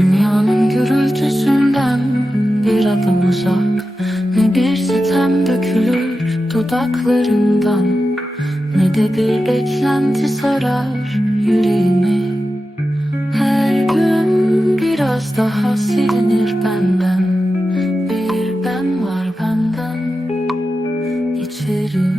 Dünyanın gürültüsünden bir adım uzak. Ne bir sitem dökülür dudaklarından. Ne de bir beklenti sarar yüreğini Her gün biraz daha silinir benden. Bir ben var benden. İçeri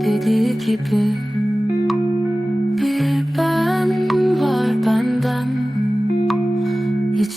dediği gibi.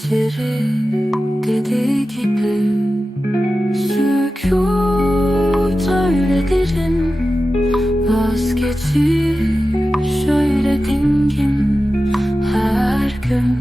İçeri dediği gibi Sükut öyle derin Vazgeçip şöyle dingin Her gün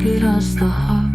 biraz daha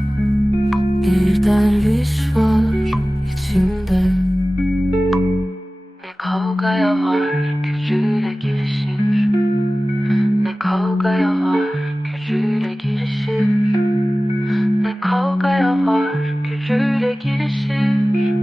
gücüyle girişir.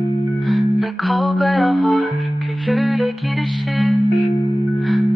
Ne kavgaya var gücüyle girişir.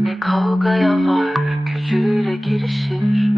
Ne kavgaya var gücüyle girişir.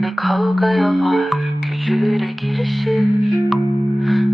Ne kavgaya var gücüyle girişir.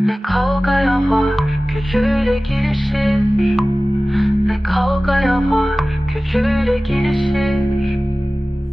Ne kavgaya var gücüyle girişir. Ne kavgaya var gücüyle girişir.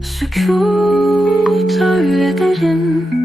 Sükut öyle derin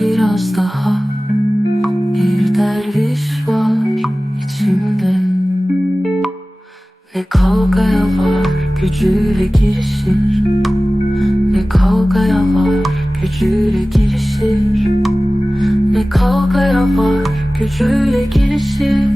biraz daha. Bir derviş var içimde. Ne kavgaya var gücüyle girişir. Ne kavgaya var gücüyle girişir. Ne kavgaya var gücüyle girişir.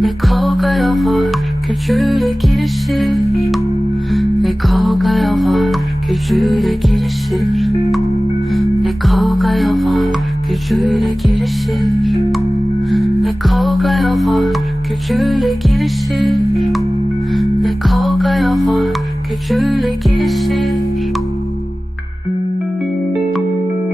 Ne kavgaya var gücüyle girişir. Ne kavgaya var gücüyle girişir kavgaya var gücüyle girişir. Ne kavgaya var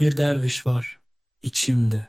Bir derviş var içimde.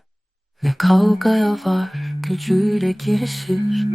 Ne kavgaya var gücüyle girişir.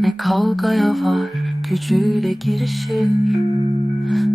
Ne kavgaya var gücüyle girişir.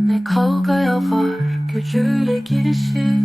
Ne kavgaya var gücüyle girişir.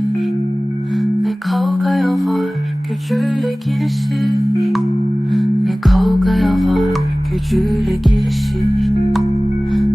Ne kavgaya var gücüyle girişir. Ne kavgaya var gücüyle girişir.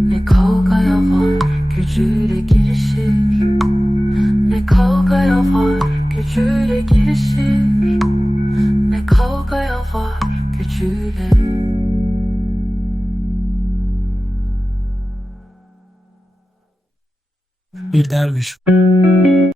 Ne kavgaya var gücüyle girişir gücüyle Bir derviş